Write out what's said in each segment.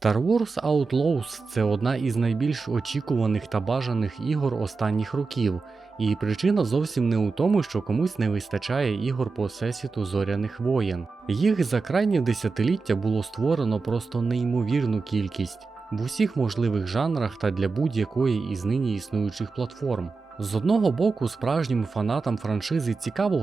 Star Wars Outlaws це одна із найбільш очікуваних та бажаних ігор останніх років, і причина зовсім не у тому, що комусь не вистачає ігор по всесвіту зоряних воєн. Їх за крайні десятиліття було створено просто неймовірну кількість в усіх можливих жанрах та для будь-якої із нині існуючих платформ. З одного боку, справжнім фанатам франшизи цікаво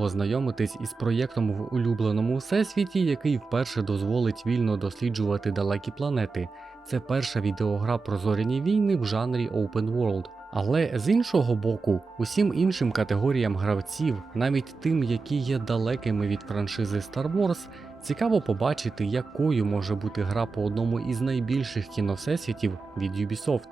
ознайомитись із проєктом в улюбленому всесвіті, який вперше дозволить вільно досліджувати далекі планети. Це перша відеогра про зоряні війни в жанрі Open World. Але з іншого боку, усім іншим категоріям гравців, навіть тим, які є далекими від франшизи Star Wars, цікаво побачити, якою може бути гра по одному із найбільших кіновсесвітів від Ubisoft.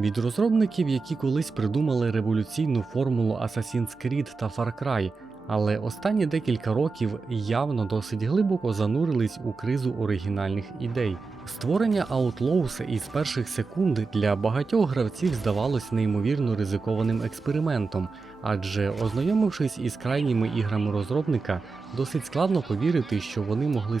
Від розробників, які колись придумали революційну формулу Assassin's Creed та Far Cry, але останні декілька років явно досить глибоко занурились у кризу оригінальних ідей. Створення Outlaws із перших секунд для багатьох гравців здавалось неймовірно ризикованим експериментом, адже ознайомившись із крайніми іграми розробника, досить складно повірити, що вони могли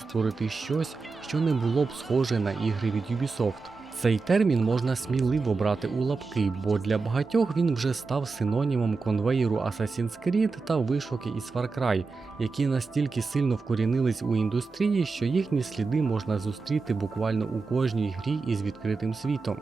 створити щось, що не було б схоже на ігри від Ubisoft. Цей термін можна сміливо брати у лапки, бо для багатьох він вже став синонімом конвейеру Assassin's Creed та вишуки із Far Cry, які настільки сильно вкорінились у індустрії, що їхні сліди можна зустріти буквально у кожній грі із відкритим світом.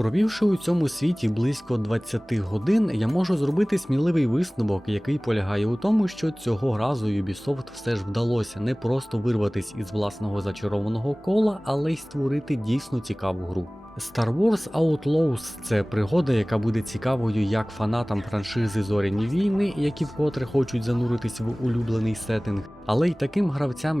Провівши у цьому світі близько 20 годин, я можу зробити сміливий висновок, який полягає у тому, що цього разу Ubisoft все ж вдалося не просто вирватись із власного зачарованого кола, але й створити дійсно цікаву гру. Star Wars Outlaws це пригода, яка буде цікавою як фанатам франшизи Зоряні війни, які вкотре хочуть зануритись в улюблений сеттинг, але й таким гравцям,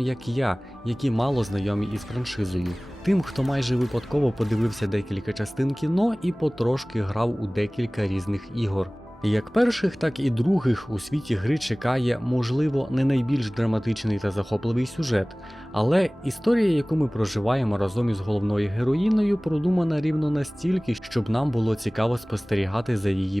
як я, які мало знайомі із франшизою. Тим, хто майже випадково подивився декілька частин кіно і потрошки грав у декілька різних ігор. Як перших, так і других у світі гри чекає, можливо, не найбільш драматичний та захопливий сюжет, але історія, яку ми проживаємо разом із головною героїною, продумана рівно настільки, щоб нам було цікаво спостерігати за її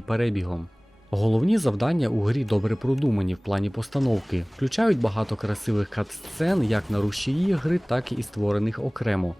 перебігом. Головні завдання у грі добре продумані в плані постановки, включають багато красивих кат-сцен як на рушії гри, так і створених окремо.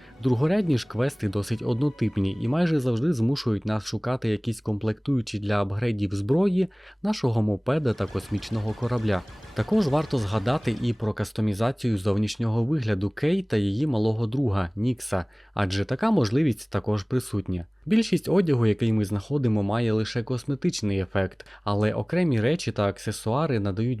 Другорядні ж квести досить однотипні і майже завжди змушують нас шукати якісь комплектуючі для апгрейдів зброї, нашого мопеда та космічного корабля. Також варто згадати і про кастомізацію зовнішнього вигляду Кей та її малого друга Нікса, адже така можливість також присутня. Більшість одягу, який ми знаходимо, має лише косметичний ефект, але окремі речі та аксесуари надають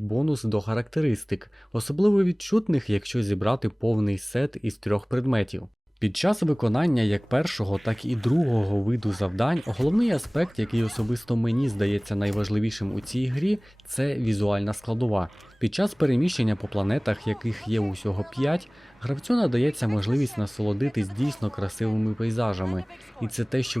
бонус до характеристик, особливо відчутних, якщо зібрати повний сет із трьох предметів. Під час виконання як першого, так і другого виду завдань, головний аспект, який особисто мені здається найважливішим у цій грі, це візуальна складова. Під час переміщення по планетах, яких є усього 5, гравцю надається можливість насолодитись дійсно красивими пейзажами, і це те, що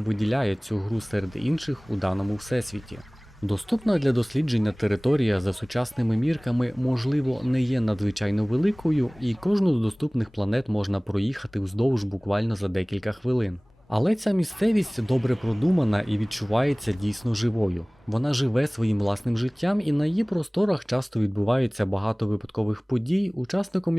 виділяє цю гру серед інших у даному всесвіті. Доступна для дослідження територія за сучасними мірками, можливо, не є надзвичайно великою, і кожну з доступних планет можна проїхати вздовж буквально за декілька хвилин. Але ця місцевість добре продумана і відчувається дійсно живою. Вона живе своїм власним життям, і на її просторах часто відбуваються багато випадкових подій, учасником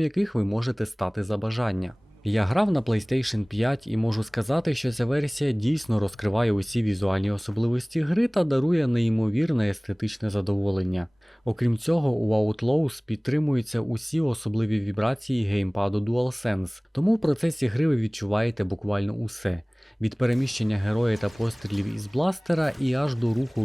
яких ви можете стати за бажання. Я грав на PlayStation 5 і можу сказати, що ця версія дійсно розкриває усі візуальні особливості гри та дарує неймовірне естетичне задоволення. Окрім цього, у Outlaws підтримуються усі особливі вібрації геймпаду DualSense, тому в процесі гри ви відчуваєте буквально усе. Від переміщення героя та пострілів із бластера і аж до руху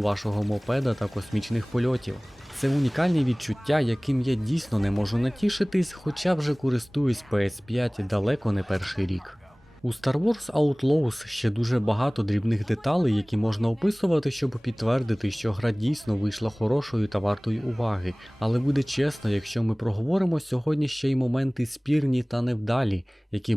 вашого мопеда та космічних польотів. Це унікальні відчуття, яким я дійсно не можу натішитись, хоча вже користуюсь PS5 далеко не перший рік. У Star Wars Outlaws ще дуже багато дрібних деталей, які можна описувати, щоб підтвердити, що гра дійсно вийшла хорошою та вартою уваги, але буде чесно, якщо ми проговоримо сьогодні ще й моменти спірні та невдалі, які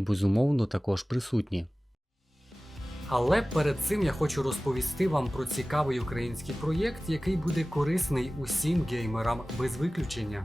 безумовно також присутні. Але перед цим я хочу розповісти вам про цікавий український проєкт, який буде корисний усім геймерам без виключення.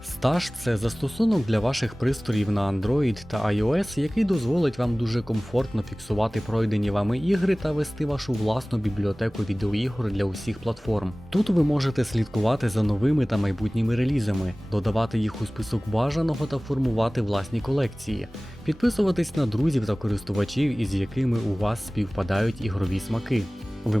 Стаж це застосунок для ваших пристроїв на Android та iOS, який дозволить вам дуже комфортно фіксувати пройдені вами ігри та вести вашу власну бібліотеку відеоігор для усіх платформ. Тут ви можете слідкувати за новими та майбутніми релізами, додавати їх у список бажаного та формувати власні колекції, підписуватись на друзів та користувачів, із якими у вас співпадають ігрові смаки. Ви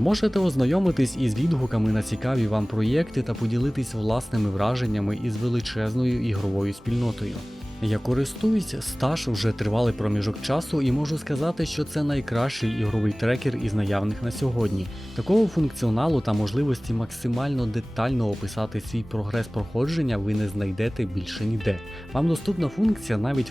можете ознайомитись із відгуками на цікаві вам проєкти та поділитись власними враженнями із величезною ігровою спільнотою. Я користуюсь стаж вже тривалий проміжок часу і можу сказати, що це найкращий ігровий трекер із наявних на сьогодні. Такого функціоналу та можливості максимально детально описати свій прогрес проходження ви не знайдете більше ніде. Вам доступна функція навіть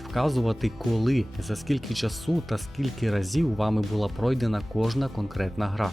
вказувати, коли, за скільки часу та скільки разів вами була пройдена кожна конкретна гра.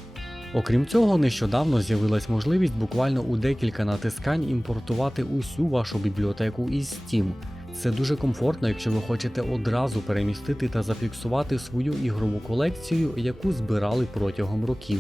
Окрім цього, нещодавно з'явилась можливість буквально у декілька натискань імпортувати усю вашу бібліотеку із Steam. Це дуже комфортно, якщо ви хочете одразу перемістити та зафіксувати свою ігрову колекцію, яку збирали протягом років.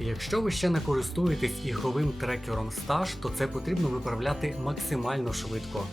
Якщо ви ще не користуєтесь ігровим трекером Stash, то це потрібно виправляти максимально швидко.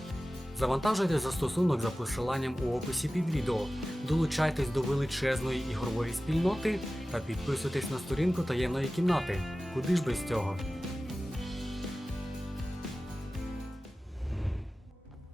Завантажуйте застосунок за посиланням у описі під відео, долучайтесь до величезної ігрової спільноти та підписуйтесь на сторінку таємної кімнати. Куди ж без цього?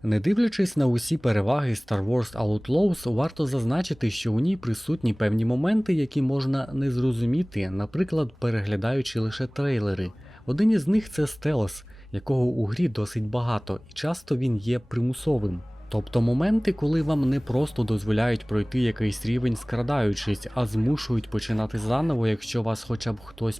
Не дивлячись на усі переваги Star Wars Outlaws, варто зазначити, що у ній присутні певні моменти, які можна не зрозуміти, наприклад, переглядаючи лише трейлери. Один із них це стелс, якого у грі досить багато, і часто він є примусовим. Тобто моменти, коли вам не просто дозволяють пройти якийсь рівень скрадаючись, а змушують починати заново, якщо вас хоча б хтось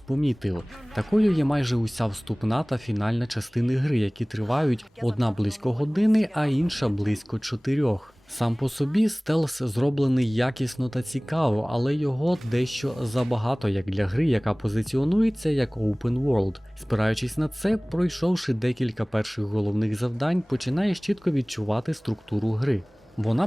помітив. Такою є майже уся вступна та фінальна частини гри, які тривають одна близько години, а інша близько чотирьох. Сам по собі стелс зроблений якісно та цікаво, але його дещо забагато як для гри, яка позиціонується як Open World. Спираючись на це, пройшовши декілька перших головних завдань, починаєш чітко відчувати структуру гри. Вона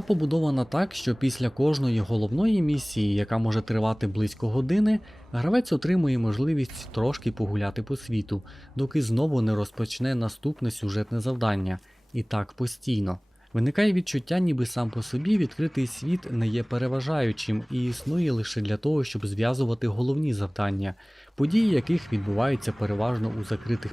побудована так, що після кожної головної місії, яка може тривати близько години, гравець отримує можливість трошки погуляти по світу, доки знову не розпочне наступне сюжетне завдання. І так постійно. Виникає відчуття, ніби сам по собі відкритий світ не є переважаючим і існує лише для того, щоб зв'язувати головні завдання, події яких відбуваються переважно у закритих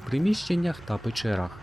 приміщеннях та печерах.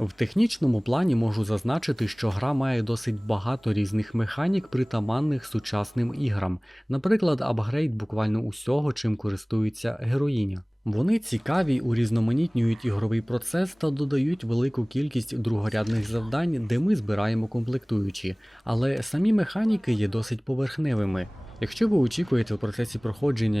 В технічному плані можу зазначити, що гра має досить багато різних механік, притаманних сучасним іграм, наприклад, апгрейд буквально усього, чим користується героїня. Вони цікаві, урізноманітнюють ігровий процес та додають велику кількість другорядних завдань, де ми збираємо комплектуючі, але самі механіки є досить поверхневими. Якщо ви очікуєте в процесі проходження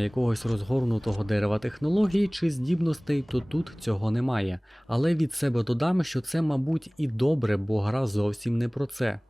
якогось розгорнутого дерева технологій чи здібностей, то тут цього немає. Але від себе додам, що це, мабуть, і добре, бо гра зовсім не про це.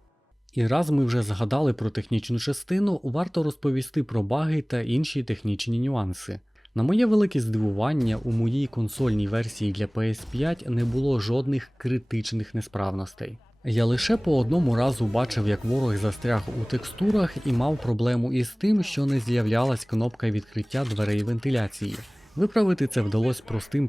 І раз ми вже згадали про технічну частину, варто розповісти про баги та інші технічні нюанси. На моє велике здивування, у моїй консольній версії для PS5 не було жодних критичних несправностей. Я лише по одному разу бачив, як ворог застряг у текстурах і мав проблему із тим, що не з'являлась кнопка відкриття дверей вентиляції. Виправити це вдалося простим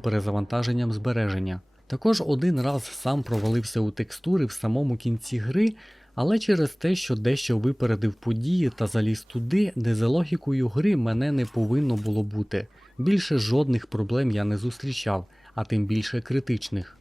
перезавантаженням збереження. Також один раз сам провалився у текстури в самому кінці гри, але через те, що дещо випередив події та заліз туди, де за логікою гри мене не повинно було бути. Більше жодних проблем я не зустрічав, а тим більше критичних.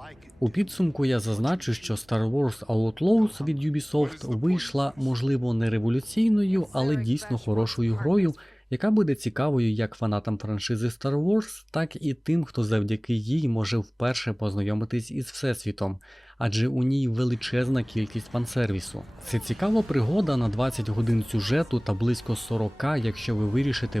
У підсумку я зазначу, що Star Wars Outlaws від Ubisoft вийшла, можливо, не революційною, але дійсно хорошою грою, яка буде цікавою як фанатам франшизи Star Wars, так і тим, хто завдяки їй може вперше познайомитись із Всесвітом, адже у ній величезна кількість фансервісу. Це цікава пригода на 20 годин сюжету та близько 40, якщо ви вирішите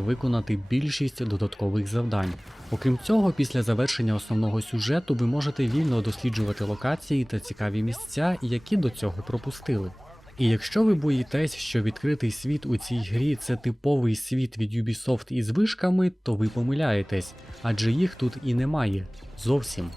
виконати більшість додаткових завдань. Окрім цього, після завершення основного сюжету ви можете вільно досліджувати локації та цікаві місця, які до цього пропустили. І якщо ви боїтесь, що відкритий світ у цій грі це типовий світ від Ubisoft із вишками, то ви помиляєтесь, адже їх тут і немає. Зовсім.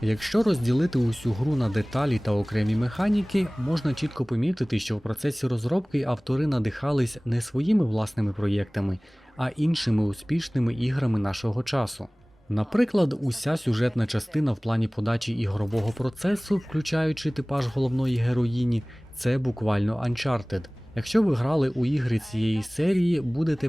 Якщо розділити усю гру на деталі та окремі механіки, можна чітко помітити, що в процесі розробки автори надихались не своїми власними проєктами, а іншими успішними іграми нашого часу. Наприклад, уся сюжетна частина в плані подачі ігрового процесу, включаючи типаж головної героїні, це буквально Uncharted. Якщо ви грали у ігри цієї серії, будете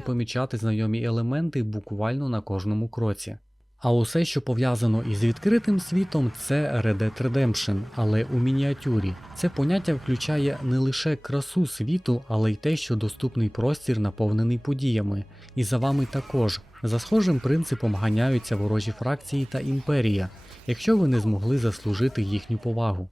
помічати знайомі елементи буквально на кожному кроці. А усе, що пов'язано із відкритим світом, це Red Dead Redemption, але у мініатюрі. Це поняття включає не лише красу світу, але й те, що доступний простір наповнений подіями. І за вами також. За схожим принципом ганяються ворожі фракції та імперія, якщо ви не змогли заслужити їхню повагу.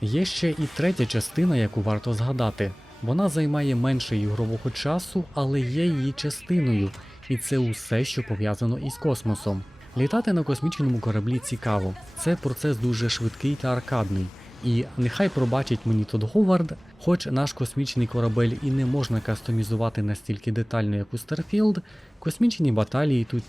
Є ще і третя частина, яку варто згадати. Вона займає менше ігрового часу, але є її частиною, і це усе, що пов'язано із космосом. Літати на космічному кораблі цікаво. Це процес дуже швидкий та аркадний. І нехай пробачить мені Тодд Говард, хоч наш космічний корабель і не можна кастомізувати настільки детально, як у Starfield, космічні баталії тут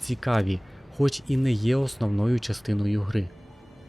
цікаві, хоч і не є основною частиною гри.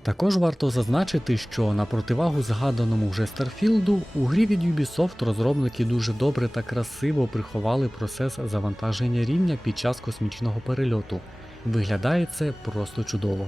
Також варто зазначити, що на противагу згаданому вже Старфілду, у грі від Ubisoft розробники дуже добре та красиво приховали процес завантаження рівня під час космічного перельоту. Виглядає це просто чудово.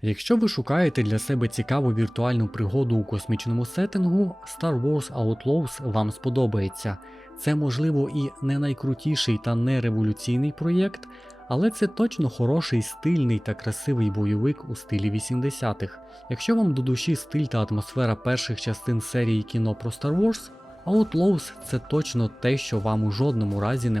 Якщо ви шукаєте для себе цікаву віртуальну пригоду у космічному сеттингу, Star Wars Outlaws вам сподобається. Це можливо і не найкрутіший та не революційний проєкт, але це точно хороший, стильний та красивий бойовик у стилі 80-х. Якщо вам до душі стиль та атмосфера перших частин серії кіно про Star Wars, Outlaws це точно те, що вам у жодному разі не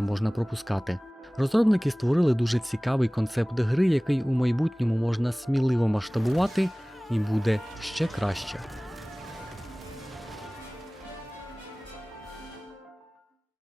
можна пропускати. Розробники створили дуже цікавий концепт гри, який у майбутньому можна сміливо масштабувати і буде ще краще.